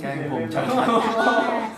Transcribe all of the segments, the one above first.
แกล้งผมชอ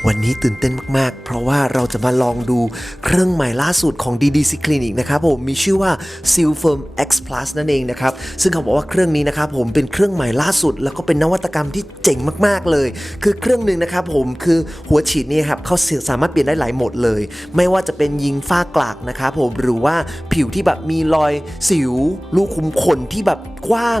วันนี้ตื่นเต้นมากๆ เพราะว่าเราจะมาลองดูเครื่องใหม่ล่าสุดของ DDC Clinic นะครับผมมีชื่อว่า Seal Firm X Plus นั่นเองนะครับ ซึ่งเขาบอกว่าเครื่องนี้นะครับผมเป็นเครื่องใหม่ล่าสุด แล้วก็เป็นนวัตกรรมที่เจ๋งมากๆเลย คือเครื่องหนึ่งนะครับผมคือหัวฉีดนี่ครับเขาสามารถเปลี่ยนได้หลายโหมดเลย ไม่ว่าจะเป็นยิงฝ้ากลากนะครับผมหรือว่าผิวที่แบบมีรอยสิวลูกคุมขนที่แบบ กว้าง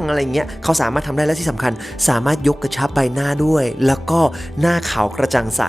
อะไรเงี้ยเขาสามารถทำได้และที่สำคัญ สามารถยกกระชับใบหน้าด้วย แล้วก็หน้าขาวกระจ่างใส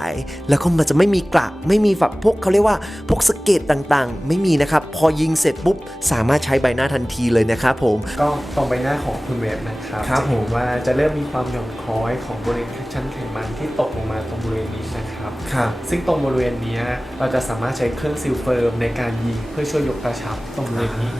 แล้วก็มันจะไม่มีกระไม่มีแบบพวกเขาเรียกว่าพวกสะเก็ดต่างๆ ไม่มีนะครับ พอยิงเสร็จปุ๊บสามารถใช้ใบหน้าทันทีเลยนะครับผมก็ตรงใบหน้าของคุณเวฟนะครับครับจะเห็นว่าจะเริ่มมีความหย่อนคล้อยของบริเวณชั้นไขมันที่ตกลงมาตรงบริเวณนี้นะครับครับซึ่งตรงบริเวณเนี้ยเราจะสามารถใช้เครื่องซิลเฟิร์มในการยิงเพื่อช่วยยกกระชับตรงบริเวณนี้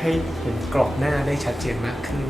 ให้เห็นกรอบหน้าได้ชัดเจนมากขึ้น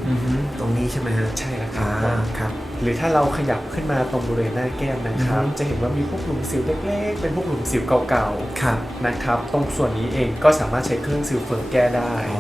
ตรงนี้ใช่ไหมฮะใช่แล้วครัอ่าบครับ หรือถ้าเราขยับขึ้นมาตรงบริเวณหน้าแก้มนะครับ อือฮึ จะเห็นว่ามีพวกหลุมสิวเล็กๆ เป็นพวกหลุมสิวเก่าครับๆนะครับ ตรงส่วนนี้เองก็สามารถใช้เครื่องซิลเฟิร์มแก้ได้ โอ้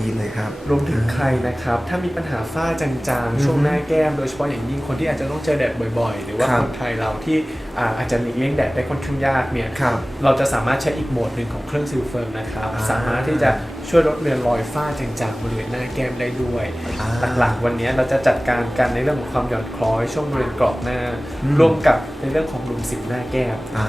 ดีเลยครับ รวมถึงใครนะครับ ถ้ามีปัญหาฝ้าจางอือฮึๆ ช่วงหน้าแก้ม โดยเฉพาะอย่างยิ่งคนที่อาจจะต้องเจอแดดบ่อยๆ หรือว่าครับคนไทยเราที่อ่าอาจจะหลีกเลี่ยงแดดได้ค่อนข้างยากเนี่ยครับเราจะสามารถใช้อีกโหมดหนึ่งของเครื่องซิลเฟิร์มนะครับ อ่าสามารถที่จะช่วยลดเลือนรอยฝ้าจางๆบริเวณหน้าแก้มได้ด้วย อ่าหลักๆ วันนี้เราจะจัดการกันในเรื่องของความหย่อนคล้อยช่วงบริเวณกรอบหน้า อืมรวมกับในเรื่องของหลุมสิวหน้าแก้ม อ่า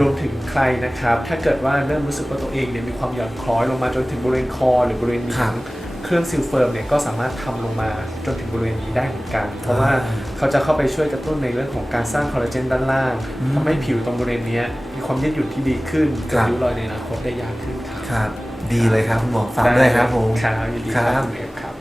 รวมถึงใครนะครับ ถ้าเกิดว่าเริ่มรู้สึกว่าตัวเองเนี่ยมีความหย่อนคล้อยลงมาจนถึงบริเวณคอหรือบริเวณนิ้ว เครื่องซิลเฟิร์มเนี่ยก็สามารถทำลงมาจนถึงบริเวณนี้ได้เหมือนกัน เพราะว่าเขาจะเข้าไปช่วยกระตุ้นในเรื่องของการสร้างคอลลาเจนด้านล่างทำให้ผิวตรงบริเวณเนี้ยมีความยืดหยุ่นที่ดีขึ้นเกิดริ้วรอยในอนาคตได้ยากขึ้นครับครับ ดีเลยครับคุณหมอฝากด้วยครับผมครับยินดีคครัรับบคุณเวฟครับ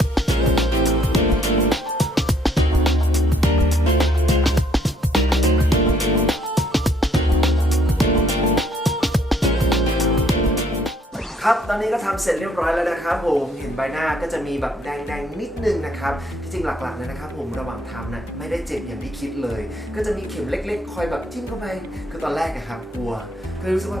ครับ ตอนนี้ก็ทำเสร็จเรียบร้อยแล้วนะครับผม เห็นใบหน้าก็จะมีแบบแดงๆนิดนึงนะครับ ที่จริงหลักๆเลยนะครับผมระหว่างทำนะไม่ได้เจ็บอย่างที่คิดเลย ก็จะมีเข็มเล็กๆ คอยแบบจิ้มเข้าไปคือตอนแรกนะครับกลัวก็รู้สึกว่า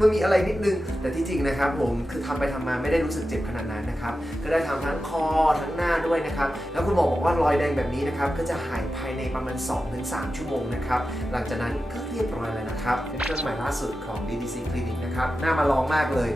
มันมีอะไรนิดนึง แต่ที่จริงนะครับผมคือทำไปทำมาไม่ได้รู้สึกเจ็บขนาดนั้นนะครับ ก็ได้ทำทั้งคอทั้งหน้าด้วยนะครับ แล้วคุณหมอบอกว่ารอยแดงแบบนี้นะครับก็จะหายภายในประมาณ 2-3 ชั่วโมงนะครับ หลังจากนั้นก็เรียบร้อยแล้วนะครับเป็นเครื่องใหม่ล่าสุดของ DDC Clinic นะครับน่ามาลองมากเลย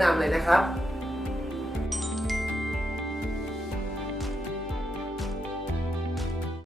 แนะนำเลยนะครับ